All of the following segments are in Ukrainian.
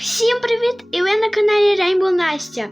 Всім привіт! І ви на каналі Rainbow Настя.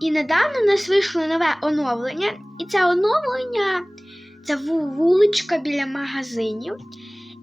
І недавно у нас вийшло нове оновлення. І це оновлення це вуличка біля магазинів.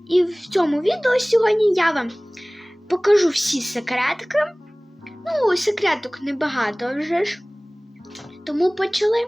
І в цьому відео сьогодні я вам покажу всі секретки. Ну, секреток небагато вже ж. Тому почали.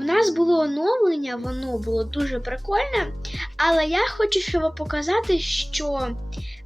У нас було оновлення, воно було дуже прикольне. Але я хочу ще вам показати, що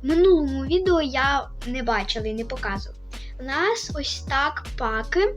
минулому відео я не бачила і не показувала. У нас ось так паки,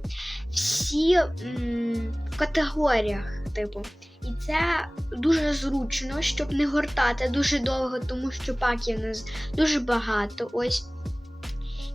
всі м, в категоріях, типу. І це дуже зручно, щоб не гортати дуже довго, тому що паків у нас дуже багато. Ось.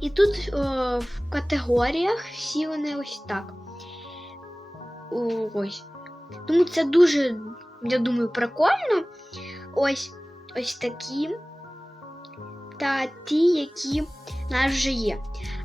І тут о, в категоріях всі вони ось так. Ось. Тому це дуже, я думаю, прикольно. Ось ось такі та ті, які в нас вже є.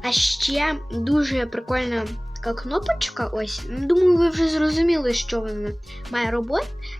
А ще дуже прикольна така кнопочка. Ось. Думаю, ви вже зрозуміли, що вона має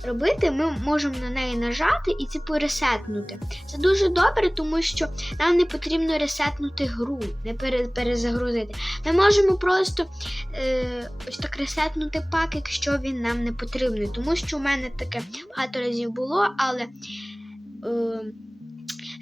робити. Ми можемо на неї нажати і типу ресетнути. Це дуже добре, тому що нам не потрібно ресетнути гру, не перезагрузити. Ми можемо просто е, ось так ресетнути пак, якщо він нам не потрібний. Тому що у мене таке багато разів було, але е,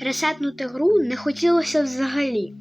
ресетнути гру не хотілося взагалі.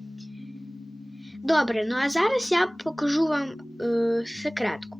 Добре, ну а зараз я покажу вам е, секретку.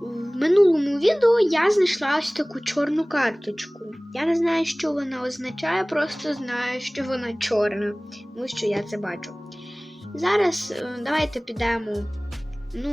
В минулому відео я знайшла ось таку чорну карточку. Я не знаю, що вона означає, просто знаю, що вона чорна, тому що я це бачу. Зараз е, давайте підемо. Ну,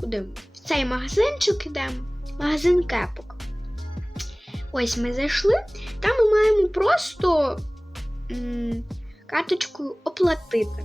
куди? В цей магазинчик ідемо. Магазин кепок. Ось ми зайшли. Там ми маємо просто м, карточку оплатити.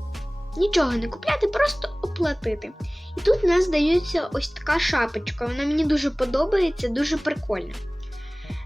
Нічого не купляти, просто оплатити. І тут у нас дається ось така шапочка. Вона мені дуже подобається, дуже прикольна.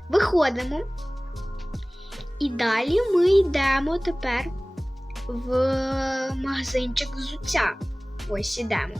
Виходимо. І далі ми йдемо тепер в магазинчик взуття. Ось ідемо.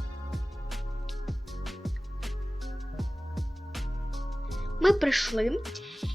Ми прийшли.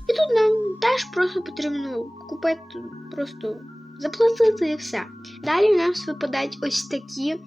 І тут нам теж просто потрібно купити, просто заплатити і все. Далі у нас випадають ось такі,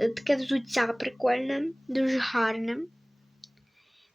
е, таке взуття прикольне, дуже гарне.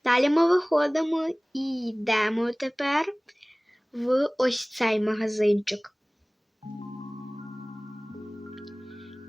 Далі ми виходимо і йдемо тепер в ось цей магазинчик.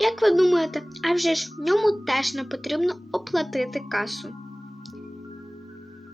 Як ви думаєте, а вже ж в ньому теж нам потрібно оплатити касу.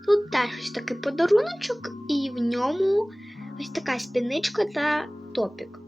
Тут теж ось такий подаруночок, і в ньому ось така спідничка та топік.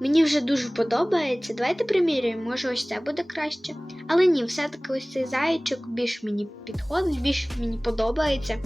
Мені вже дуже подобається. Давайте приміряємо, може ось це буде краще. Але ні, все-таки ось цей зайчик більш мені підходить, більш мені подобається.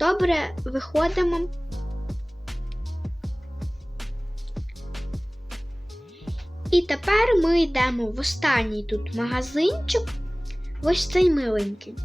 Добре, виходимо. І тепер ми йдемо в останній тут магазинчик. Ось цей миленький.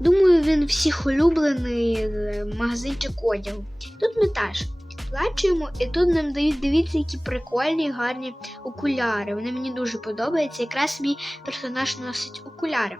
Думаю, він всіх улюблений е, магазинчик одягу. Тут ми теж плачуємо, і тут нам дають, дивіться, які прикольні, гарні окуляри. Вони мені дуже подобаються. Якраз мій персонаж носить окуляри.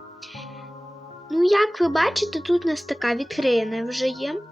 Ну, як ви бачите, тут у нас така вітрина вже є.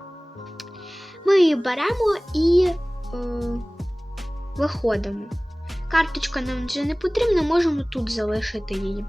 Ми її беремо і е, виходимо. Карточка нам вже не потрібна, можемо тут залишити її.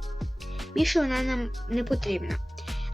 Більше вона нам не потрібна.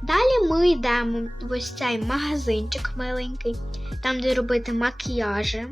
Далі ми йдемо в ось цей магазинчик миленький, там, де робити макіяжі.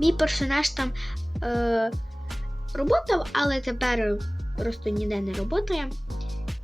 Мій персонаж там е, роботав, але тепер просто ніде не роботає.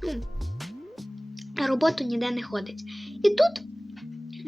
Ну, роботу ніде не ходить. І тут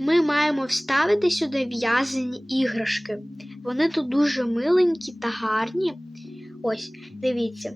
ми маємо вставити сюди в'язані іграшки. Вони тут дуже миленькі та гарні. Ось, дивіться.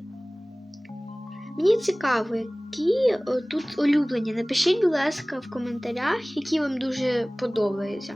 Мені цікаво, які е, тут улюблені. Напишіть, будь ласка, в коментарях, які вам дуже подобаються.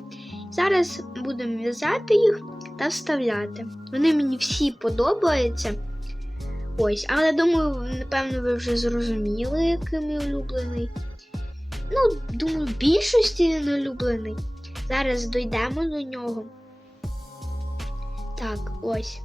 Зараз будемо в'язати їх та вставляти. Вони мені всі подобаються. Ось, але думаю, напевно, ви вже зрозуміли, який мій улюблений. Ну, думаю, більшості він улюблений. Зараз дійдемо до нього. Так, ось.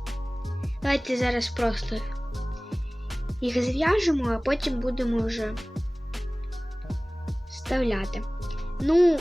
Давайте зараз просто їх зв'яжемо, а потім будемо вже вставляти. Ну,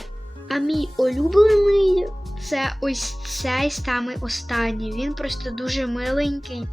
а мій улюблений це ось цей самий останній. Він просто дуже миленький.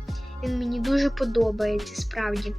Він мені дуже подобається, справді.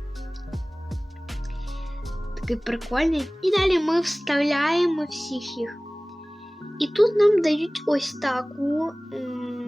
Такий прикольний. І далі ми вставляємо всіх їх. І тут нам дають ось таку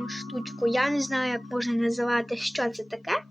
штучку. Я не знаю, як можна називати, що це таке.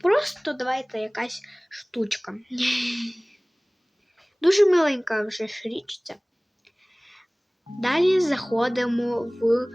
Просто давайте якась штучка. Дуже миленька вже ж річ ця. Далі заходимо в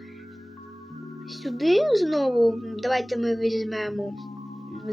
сюди знову. Давайте ми візьмемо,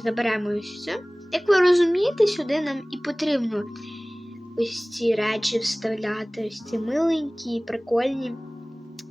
заберемо це. Як ви розумієте, сюди нам і потрібно ось ці речі вставляти, ось ці миленькі, прикольні.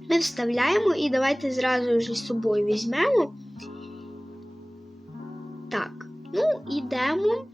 Ми вставляємо і давайте зразу вже з собою візьмемо. Так, ну, йдемо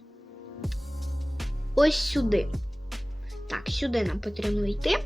ось сюди. Так, сюди нам потрібно йти.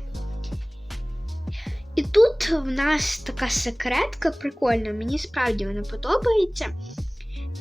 І тут в нас така секретка прикольна, мені справді вона подобається.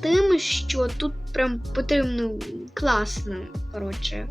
Тим, що тут прям потрібно класно, коротше.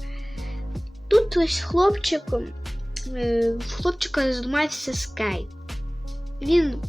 Тут ось хлопчик, е, хлопчика зламався скейт. Він.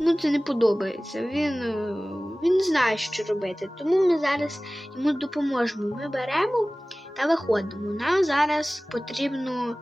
Ну, це не подобається. Він е, він знає, що робити. Тому ми зараз йому допоможемо. Ми беремо та виходимо. Нам зараз потрібно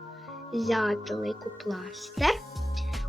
взяти лейкопластир.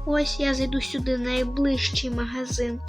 Ось я зайду сюди найближчий магазин.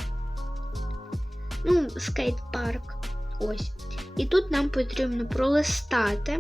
Ну, скейт-парк. Ось. І тут нам потрібно пролистати.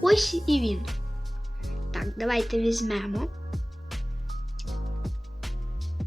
Ось і він. Так, давайте візьмемо.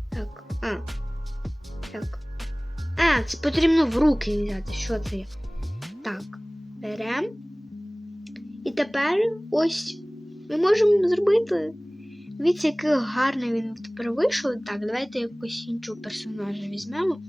Так, а. Так. А, це потрібно в руки взяти. Що це? є? Так, беремо. І тепер ось ми можемо зробити. Дивіться, який гарний він тепер вийшов. Так, давайте якогось іншого персонажа візьмемо.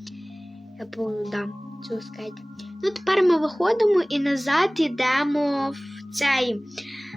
Я подам цього скейта. Ну, тепер ми виходимо і назад йдемо в цей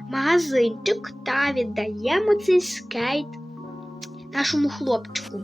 магазинчик та віддаємо цей скейт нашому хлопчику.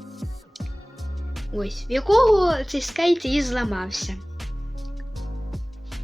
Ось, в якого цей скейт і зламався.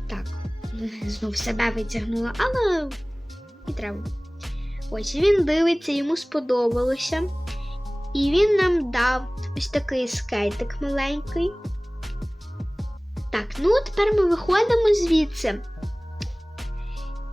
Так, знов себе витягнула, але і треба. Ось він дивиться, йому сподобалося. І він нам дав ось такий скейтик маленький. Так, ну тепер ми виходимо звідси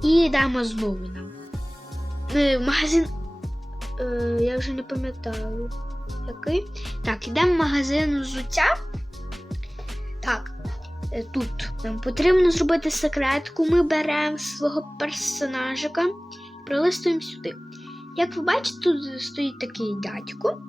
і йдемо знову нам. Е, в магазин. Е, я вже не пам'ятаю. Який? Так, йдемо в магазин взуття. Так, е, тут нам потрібно зробити секретку. Ми беремо свого персонажика пролистуємо сюди. Як ви бачите, тут стоїть такий дядько,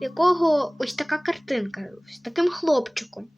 в якого ось така картинка з таким хлопчиком.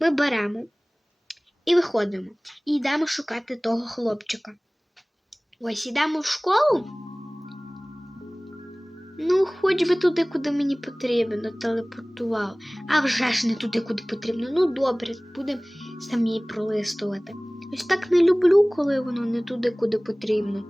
Ми беремо і виходимо. І йдемо шукати того хлопчика. Ось йдемо в школу. Ну, хоч би туди, куди мені потрібно, телепортував. А вже ж не туди, куди потрібно. Ну, добре, будемо самі пролистувати. Ось так не люблю, коли воно не туди, куди потрібно.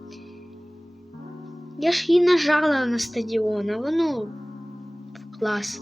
Я ж її нажала на стадіон, а воно клас.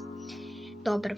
Добре.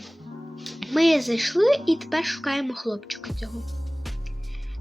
Ми зайшли і тепер шукаємо хлопчика цього.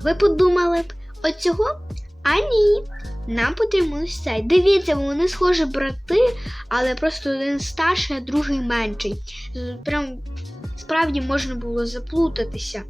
Ви подумали б, оцього? А ні. Нам потрібно ось цей. Дивіться, вони схожі брати, але просто один старший, а другий менший. Прям справді можна було заплутатися.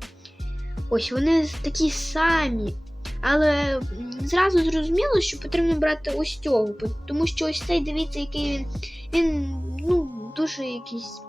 Ось вони такі самі. Але зразу зрозуміло, що потрібно брати ось цього, тому що ось цей, дивіться, який він. Він ну, дуже якийсь.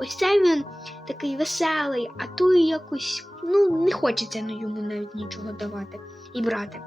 Ось цей він такий веселий, а той якось ну, не хочеться ну, йому навіть нічого давати і брати.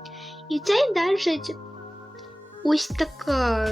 І цей держить ось така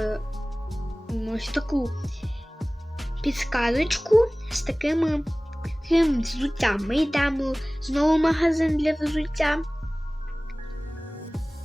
ось таку підсказочку з такими таким взуттям. Ми йдемо знову в магазин для взуття.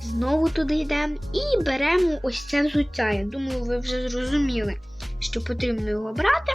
Знову туди йдемо і беремо ось це взуття. Я думаю, ви вже зрозуміли, що потрібно його брати.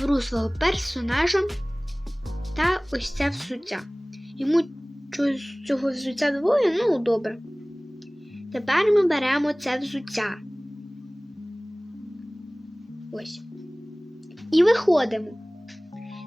Беру свого персонажа та ось це взуття. Йому цього взуття двоє, ну добре. Тепер ми беремо це взуття. Ось. І виходимо.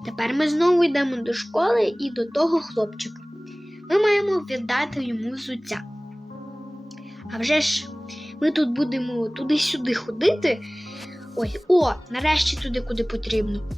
Тепер ми знову йдемо до школи і до того хлопчика. Ми маємо віддати йому взуття. А вже ж Ми тут будемо туди-сюди ходити. Ось, о, нарешті туди, куди потрібно.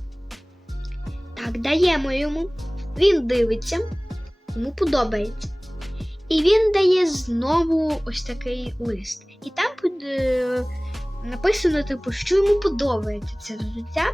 Так, даємо йому. Він дивиться, йому подобається. І він дає знову ось такий лист. І там буде написано, типу, що йому подобається це взуття.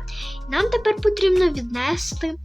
Нам тепер потрібно віднести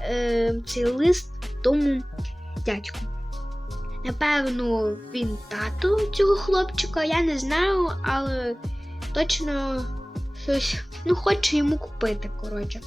е, цей лист тому дядьку. Напевно, він тато цього хлопчика, я не знаю, але точно щось ну, хоче йому купити, коротше.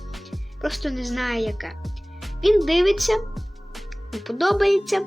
Просто не знаю яке. Він дивиться, подобається,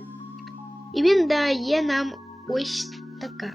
і він дає нам ось таке,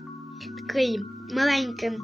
такий маленьке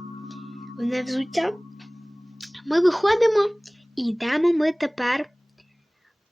взуття. Ми виходимо і йдемо ми тепер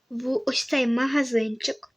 в ось цей магазинчик.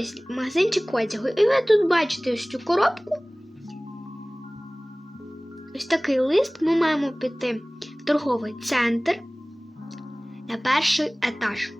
Ось магазинчик одягу. І ви тут бачите ось цю коробку. Ось такий лист. Ми маємо піти в торговий центр на перший етаж.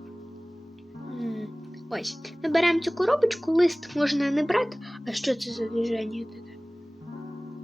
Ось. Ми беремо цю коробочку, лист можна не брати. А що це за движення?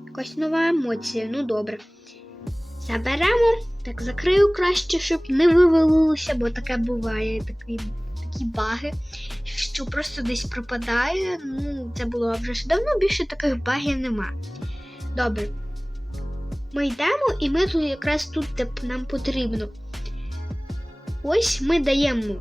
Якась нова емоція, ну добре. Заберемо, так закрию краще, щоб не вивалилося, бо таке буває, такі, такі баги, що просто десь пропадає. Ну, це було вже ж давно, більше таких багів нема. Добре. Ми йдемо, і ми тут якраз тут де нам потрібно. Ось ми даємо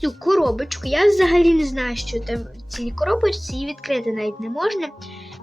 цю коробочку. Я взагалі не знаю, що там в цій коробочці її відкрити навіть не можна.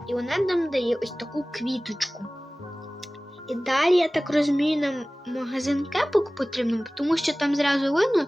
І вона нам дає ось таку квіточку. І далі, я так розумію, нам магазин кепок потрібно, тому що там зразу видно,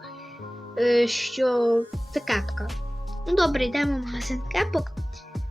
що це кепка. Ну добре, йдемо в магазин кепок.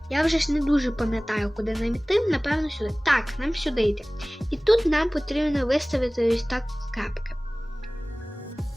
Я вже ж не дуже пам'ятаю, куди нам йти, напевно, сюди. Так, нам сюди йти. І тут нам потрібно виставити ось так кепки.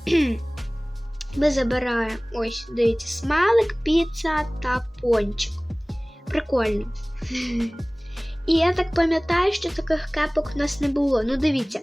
Ми забираємо ось, дивіться, смалик, піца та пончик. Прикольно. І я так пам'ятаю, що таких кепок в нас не було. Ну, дивіться.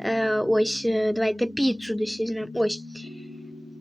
Е, ось, е, давайте піцу десь візьмемо. Ось.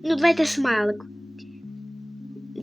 Ну, давайте смайлик.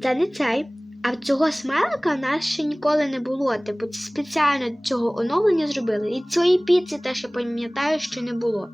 Це не цей. А цього смайлика в нас ще ніколи не було. Типу, це спеціально цього оновлення зробили. І цієї піци теж я пам'ятаю, що не було.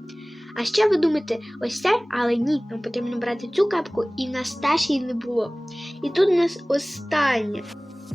А ще ви думаєте, ось це, але ні, нам потрібно брати цю кепку, і в нас теж її не було. І тут у нас остання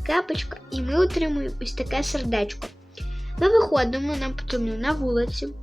кепочка, і ми отримуємо ось таке сердечко. Ми виходимо, нам потрібно на вулицю.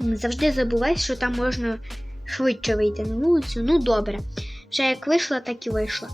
Завжди забувай, що там можна швидше вийти на вулицю. Ну добре. Вже як вийшла, так і вийшла.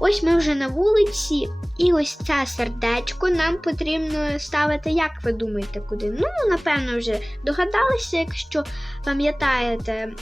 Ось ми вже на вулиці, і ось це сердечко нам потрібно ставити, як ви думаєте, куди? Ну, напевно, вже догадалися, якщо пам'ятаєте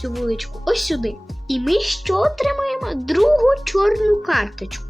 цю вуличку, ось сюди. І ми що отримаємо? Другу чорну карточку.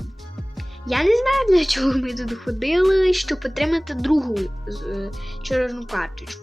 Я не знаю, для чого ми тут ходили, щоб отримати другу е, чорну карточку.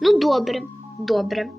Ну, добре, добре.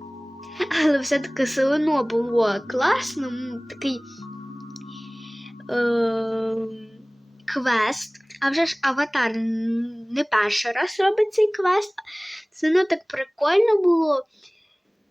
Але все-таки все одно було класно, ну, такий е, квест. А вже ж аватар не перший раз робить цей квест. Це ну так прикольно було.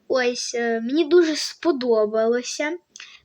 Ось, е, мені дуже сподобалося.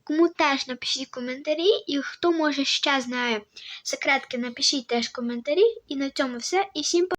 Кому теж напишіть коментарі, і хто може ще знає секретки, напишіть теж коментарі. І на цьому все. І всім па-